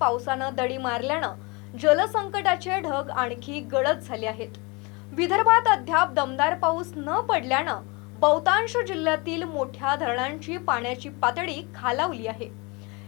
पावसानं दडी मारल्यानं जलसंकटाचे ढग आणखी गडद झाले आहेत. विदर्भात अद्याप दमदार पाऊस न पडल्यानं बहुतांश जिल्ह्यातील मोठ्या धरणांची पाण्याची पातळी खालावली आहे.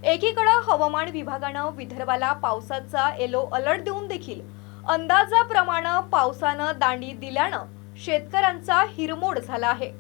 एकीकडे हवामान विभागानं विदर्भाला पावसाचा येलो अलर्ट देऊन देखील अंदाजाप्रमाणे पावसानं दांडी दिल्यानं शेतकऱ्यांचा हिरमोड झाला आहे.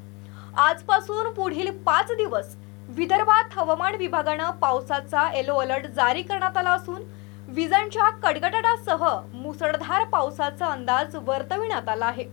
आजपासून पुढील पाच दिवस विदर्भात हवामान विभागानं पावसाचा येलो अलर्ट जारी करण्यात आला असून विजांच्या कडकडाटासह मुसळधार पावसाचा अंदाज वर्तविण्यात आला आहे.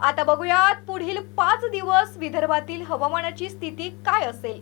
आता बघूयात पुढील पाच दिवस विदर्भातील हवामानाची स्थिती काय असेल.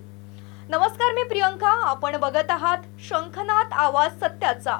नमस्कार मी प्रियंका आपण बघत आहात शंखनाथ आवाज सत्याचा.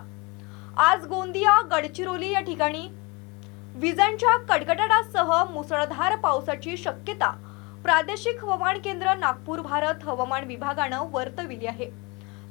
आज गोंदिया गडचिरोली या ठिकाणी विजांच्या कडकडाटासह मुसळधार पावसाची शक्यता प्रादेशिक हवामान केंद्र नागपूर भारत हवामान विभागानं वर्तविली आहे.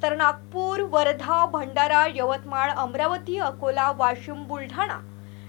तर नागपूर वर्धा भंडारा यवतमाळ अमरावती अकोला वाशिम बुलढाणा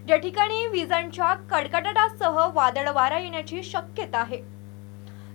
या ठिकाणी विजांच्या कडकडाटासह वादळ वारा येण्याची शक्यता आहे.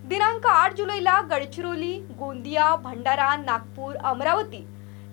दिनांक आठ जुलैला गडचिरोली गोंदिया भंडारा नागपूर अमरावती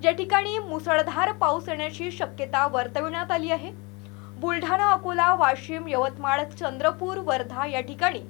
या ठिकाणी मुसळधार पाऊस येण्याची शक्यता वर्तविण्यात आली आहे. बुलढाणा अकोला वाशिम यवतमाळ चंद्रपूर वर्धा या ठिकाणी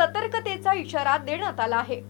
सतर्कतेचा इशारा देण्यात आला आहे.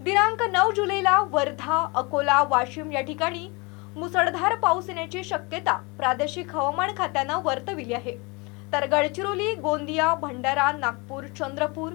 दिनांक नऊ जुलैला वर्धा अकोला वाशिम या ठिकाणी मुसळधार पाऊस येण्याची शक्यता प्रादेशिक हवामान खात्यानं वर्तविली आहे. तर गडचिरोली गोंदिया भंडारा नागपूर चंद्रपूर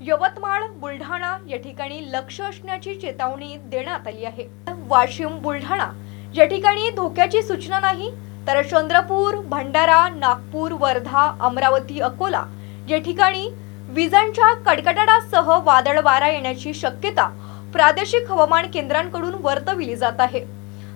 यवतमाळ बुलढाणा या ठिकाणी लक्ष असण्याची चेतावणी देण्यात आली आहे. वाशिम बुलढाणा या ठिकाणी धोक्याची सूचना नाही तर चंद्रपूर भंडारा नागपूर वर्धा अमरावती अकोला या ठिकाणी विजांच्या कडकडाटासह वादळ वारा येण्याची शक्यता प्रादेशिक हवामान केंद्रांकडून वर्तविली जात आहे.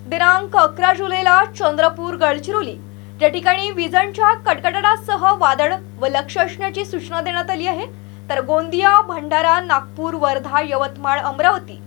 दिनांक अकरा जुलैला चंद्रपूर गडचिरोली या ठिकाणी विजांच्या कडकडाटासह वादळ व लक्ष असण्याची सूचना देण्यात आली आहे. तर गोंदिया भंडारा नागपूर वर्धा यवतमाळ अमरावती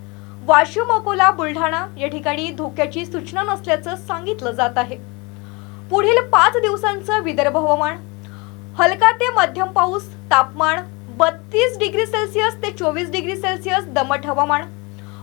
वाशिम अकोला बुलढाणा या ठिकाणी धोक्याची सूचना नसल्याचं सांगितलं जात आहे. पुढील पाच दिवसांचं विदर्भ हवामान हलका ते मध्यम पाऊस तापमान बत्तीस डिग्री सेल्सिअस ते चोवीस डिग्री सेल्सिअस दमट हवामान.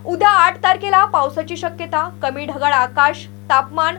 उद्या आठ तारखेला पावसाची शक्यता कमी ढगाळ आकाश तापमान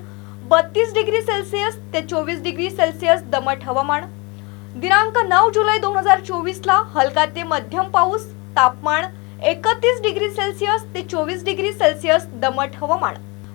बत्तीस डिग्री सेल्सिअस ते चोवीस डिग्री सेल्सिअस दमट हवामान. दिनांक नऊ जुलै दोन हजार चोवीसला हलका ते मध्यम पाऊस तापमान एकतीस डिग्री सेल्सिअस ते चोवीस डिग्री सेल्सिअस दमट हवामान.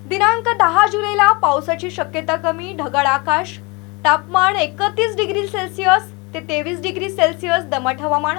दिनांक दहा जुलैला पावसाची शक्यता कमी ढगाळ आकाश तापमान एकतीस डिग्री सेल्सिअस ते तेवीस डिग्री सेल्सिअस दमट हवामान.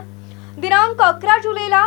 दिनांक अकरा जुलैला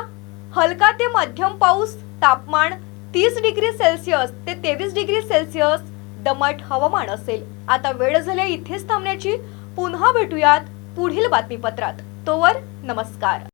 हलका ते मध्यम पाऊस तापमान तीस डिग्री सेल्सिअस ते तेवीस डिग्री सेल्सिअस दमट हवामान असेल. आता वेळ झाले इथेच थांबण्याची. पुन्हा भेटूयात पुढील बातमीपत्रात. तोवर नमस्कार.